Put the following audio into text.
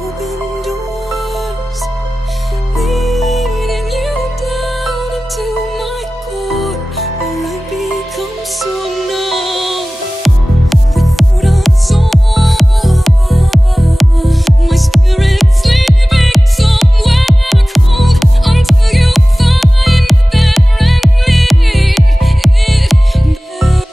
open